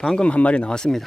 방금 한 마리 나왔습니다.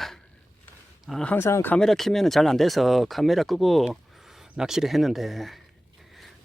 아, 항상 카메라 키면 잘 안 돼서 카메라 끄고 낚시를 했는데,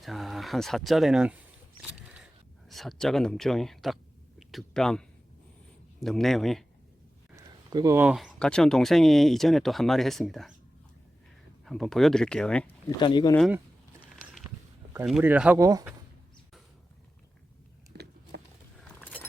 자, 한 4자 되는, 4자가 넘죠. 딱두뺨 넘네요. 그리고 같이 온 동생이 이전에 또 한 마리 했습니다. 한번 보여드릴게요. 일단 이거는 갈무리를 하고,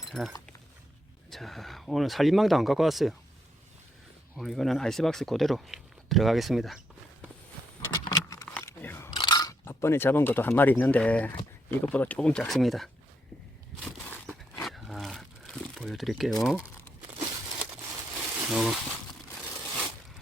자, 자, 오늘 살림망도 안 갖고 왔어요. 오늘 이거는 아이스박스 그대로 들어가겠습니다. 앞번에 잡은 것도 한 마리 있는데 이것보다 조금 작습니다. 자, 보여드릴게요. 어,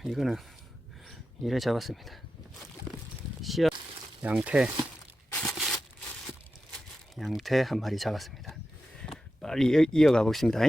이거는 이래 잡았습니다. 씨앗 양태 양태 한 마리 잡았습니다. 빨리 이어- 이어가 보겠습니다.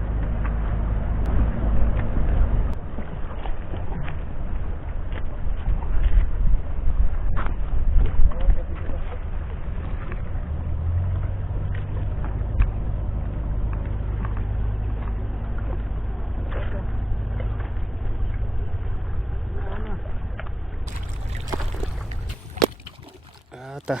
아따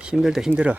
힘들다 힘들어.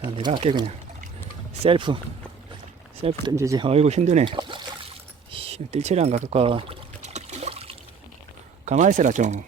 자 내가 할게 그냥. 셀프. 셀프 던지지. 어이구 힘드네. 씨, 뜰채를 안 갖고 가만히 있어라 좀.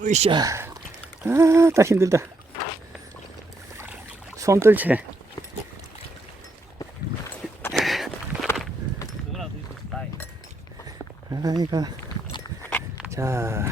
으쌰 아따 힘들다. 손 뜰채 그거랑 더 있어 스타일. 아이가 자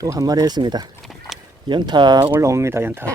또 한 마리 했습니다. 연타 올라옵니다 연타.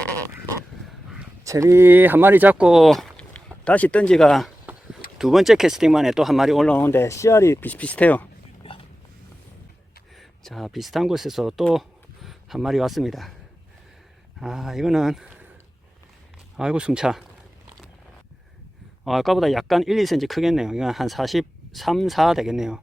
체리 한 마리 잡고 다시 던지가 두 번째 캐스팅 만에 또 한 마리 올라오는데 씨알이 비슷비슷해요. 자 비슷한 곳에서 또 한 마리 왔습니다. 아 이거는 아이고 숨차. 아, 아까보다 약간 1, 2cm 크겠네요. 이건 한 43, 4 되겠네요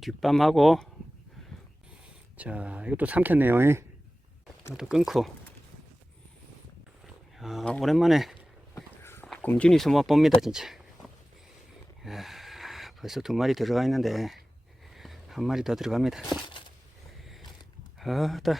뒷밤하고. 자 이것도 삼켰네요. 이. 이것도 끊고. 야, 오랜만에 곰준이 수맛 봅니다 진짜. 야, 벌써 두 마리 들어가 있는데 한 마리 더 들어갑니다. 아따.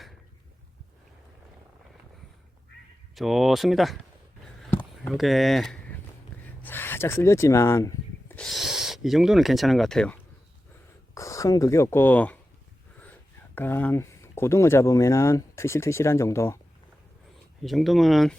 좋습니다. 요게 살짝 쓸렸지만 이 정도는 괜찮은 것 같아요 큰 그게 없고 약간 고등어 잡으면은 트실트실한 정도 이 정도면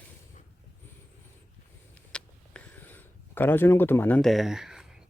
깔아주는 것도 맞는데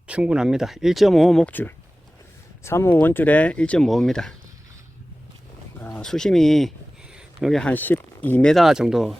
충분합니다. 1.5 목줄. 3호 원줄에 1.5입니다. 아, 수심이 여기 한 12m 정도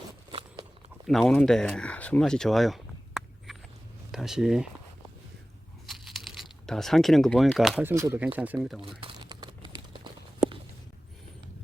나오는데 손맛이 좋아요. 다시 다 삼키는 거 보니까 활성도도 괜찮습니다 오늘.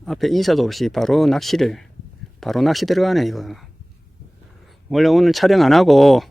앞에 인사도 없이 바로 낚시를 바로 낚시 들어가네 이거. 원래 오늘 촬영 안 하고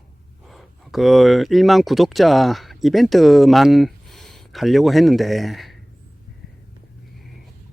그 1만 구독자 이벤트만 하려고 했는데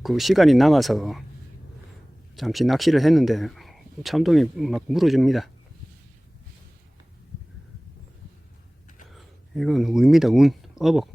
그 시간이 남아서 잠시 낚시를 했는데 참돔이 막 물어줍니다. 이건 운입니다, 운. 어복.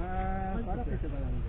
아, 바로 앞에서 봐야 하는데.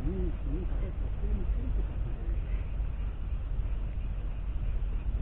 너무, 너무 가까이서 소음이 끊을 것 같은데.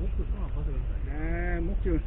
아파서 그런가. 네, 목줄.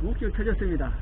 목줄 켜졌습니다.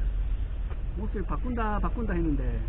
목줄 바꾼다, 바꾼다 했는데,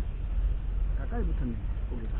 가까이 붙었네, 고기가.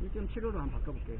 1.75로 한번 바꿔볼게요.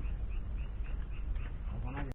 가만하게.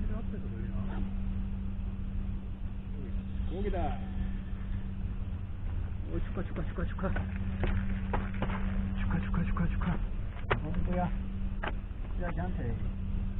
헤드 앞에서 걸리나? 고기다. 오, 축하, 축하, 축하, 축하. 축하, 축하, 축하, 축하. 어, 뭐야. 찌라시한테.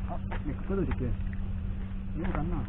아, 내거 걷어줄게. 너무 갔나?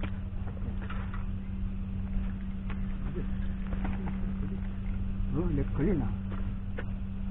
어, 내거 걸렸나?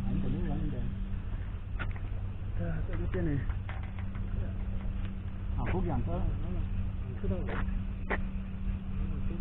아닌데, 너무 갔는데. 자, 떠줄 때네. 아, 고기 안 떠? 크다고.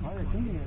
아, 예, 정리해.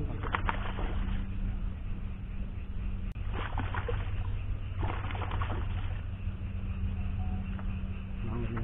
나오네.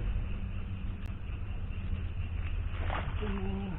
어,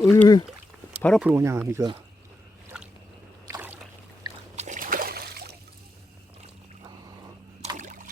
어이, 발 앞으로 오냐, 이거.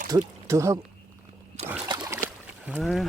더, 더 하고. 아.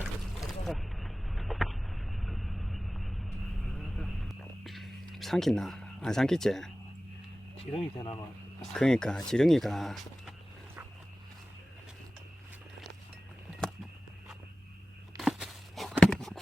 삼켰나? 안 삼켰지? 지렁이 되나 봐. 그러니까, 지렁이가.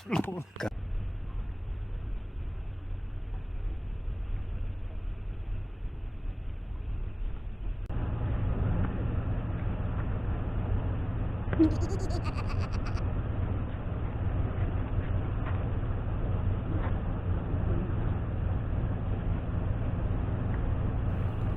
그러니까.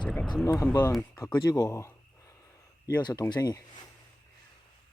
제가 큰놈 한번 바꿔지고 이어서 동생이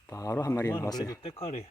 바로 한 마리 나왔어요. 때깔이.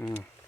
응.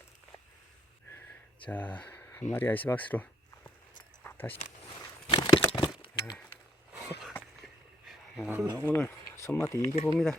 자, 한 마리 아이스박스로 다시. 아, 오늘 손맛 이게 봅니다.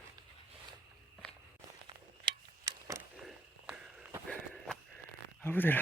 아부대라.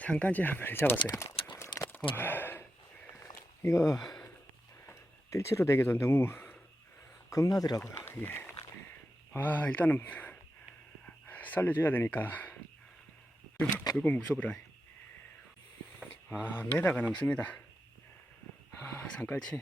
잠깐지 한 마리 잡았어요. 와, 이거 뜰채로 되기도 너무 겁나더라고요. 이게. 아, 일단은 살려줘야 되니까. 이거 무서워라. 아, 메다가 넘습니다. 아, 산깔치.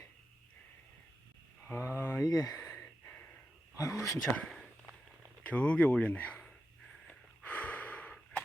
아, 이게, 아이고, 숨차. 겨우겨우 올렸네요. 후.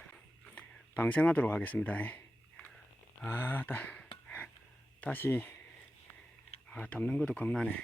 방생하도록 하겠습니다. 아, 따, 다시, 아, 담는 것도 겁나네.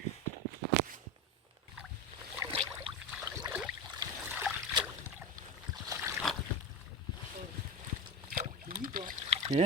예?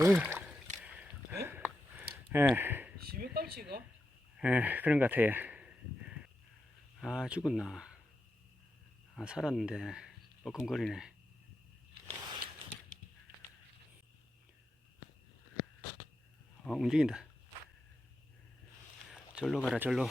어휴. 예, 시외 딸치가? 예, 그런 것 같아요. 아, 죽었나. 아, 살았는데, 뻐끔거리네. 어, 움직인다. 절로 가라, 절로.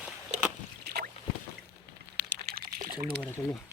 절로 가라, 절로.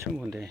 처음 본데.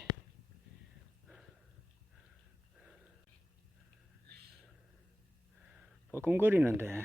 뻐끔거리는데.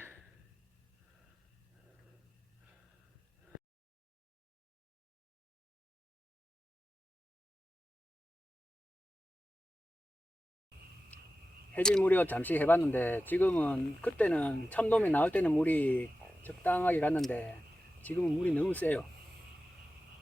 해질 무렵 잠시 해봤는데 지금은 그때는 참돔이 나올 때는 물이 적당하게 갔는데 지금은 물이 너무 세요.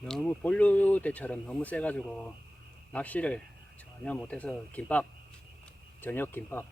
너무 본류 때처럼 너무 세가지고 낚시를 전혀 못해서 김밥 저녁 김밥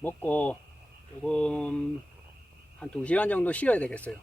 먹고 조금 한 2시간 정도 쉬어야 되겠어요.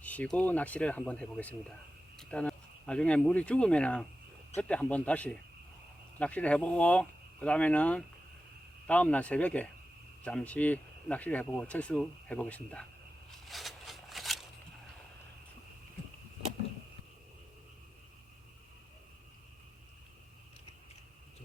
쉬고 낚시를 한번 해보겠습니다. 일단은 나중에 물이 죽으면은 그때 한번 다시 낚시를 해보고 그 다음에는 다음날 새벽에 잠시 낚시를 해보고 철수 해 보겠습니다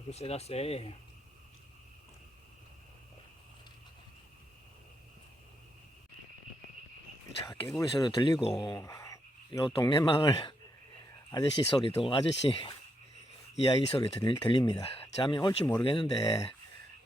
저거 세다 세. 자, 깨구리 소리 들리고, 요 동네 마을 아저씨 소리도 아저씨 이야기 소리 들, 들립니다. 잠이 올지 모르겠는데,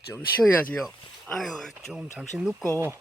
좀 쉬어야지요. 아유, 좀 잠시 눕고,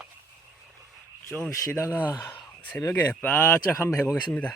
좀 쉬다가 새벽에 바짝 한번 해보겠습니다.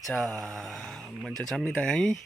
자, 먼저 잡니다. 잉?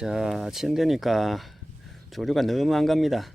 자, 침대니까 조류가 너무 안 갑니다.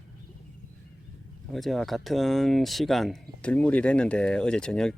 어제와 같은 시간 들물이 됐는데 어제 저녁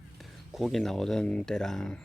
고기 나오던 때랑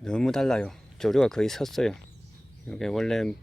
너무 달라요. 조류가 거의 섰어요. 이게 원래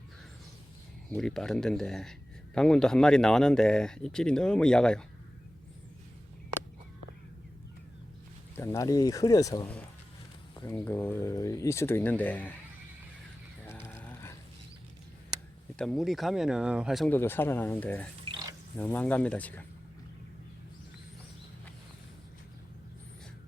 물이 빠른 데인데 방금도 한 마리 나왔는데 입질이 너무 약아요. 날이 흐려서 그런 거일 수도 있는데 일단 물이 가면은 활성도도 살아나는데 너무 안 갑니다 지금.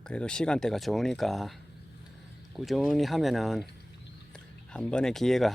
그래도 시간대가 좋으니까 꾸준히 하면은 한 번의 기회가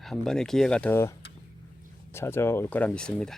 한 번의 기회가 더 찾아올 거라 믿습니다.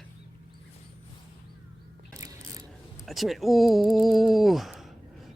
아침에 우우우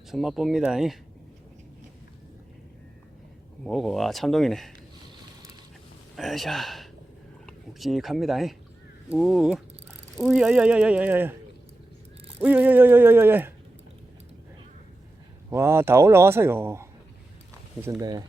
손맛 봅니다. 잉. 뭐고 아 참돔이네 에샤 묵직합니다 우 우야야야야야야 우야야야야야야 와 다 올라와서요 무슨데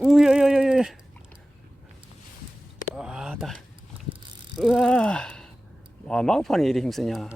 우야야야야 아다 으아 와 마구판이 이리 힘쓰냐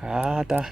아 다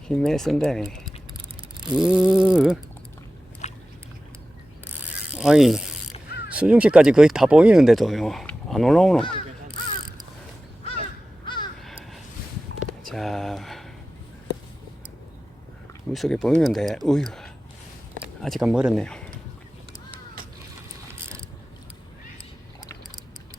힘에 쓴다네 으. 아니 수중시까지 거의 다 보이는데도요. 안 올라오노 자. 물속에 보이는데 우유 아직은 멀었네요.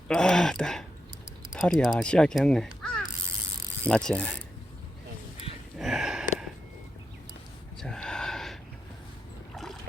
아따. 팔이야. 시작했네. 맞지 자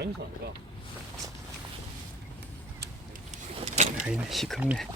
자연수 안 가. 아니네 시끄럽네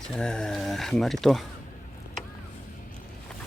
자, 한 마리 또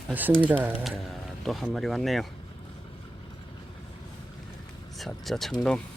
왔습니다. 또 한 마리 왔네요. 사자 참돔.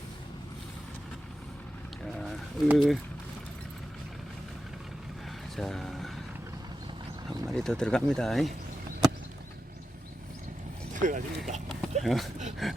자, 한 마리 더 들어갑니다. 그 아닙니까?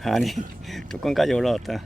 아니, 뚜껑까지 올라왔다.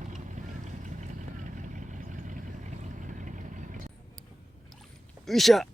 으쌰!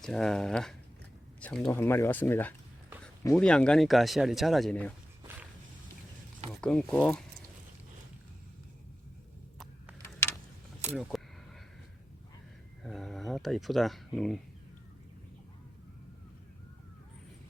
자, 참돔 한 마리 왔습니다. 물이 안 가니까 씨알이 작아지네요. 어, 끊고, 끊고. 아, 따 이쁘다. 눈.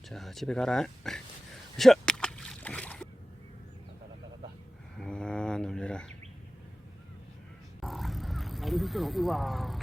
자, 집에 가라. 으쌰! 아, 놀래라. 우와.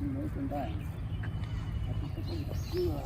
너무 끈다. 우와.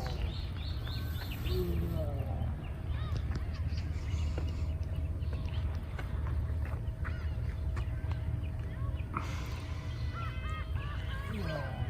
우와.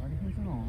많이 힘쓰노.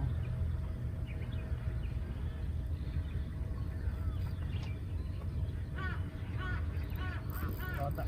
나왔다.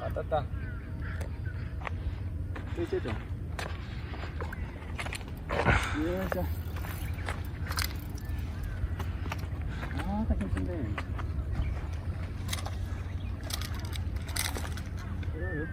아, 떴다. 또 있죠? 예, 자. 아, 딱 힘든데. 그래요.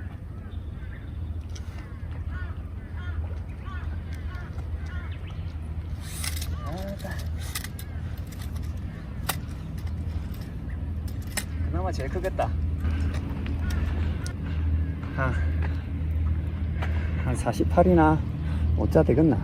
아, 딱. 그나마 제일 크겠다. 한, 한 48이나 5자 되겠나?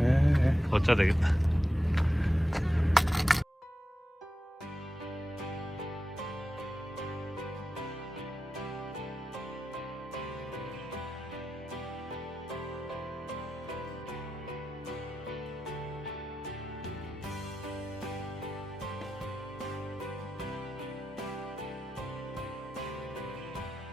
에, 에. 어쩌 되겠다.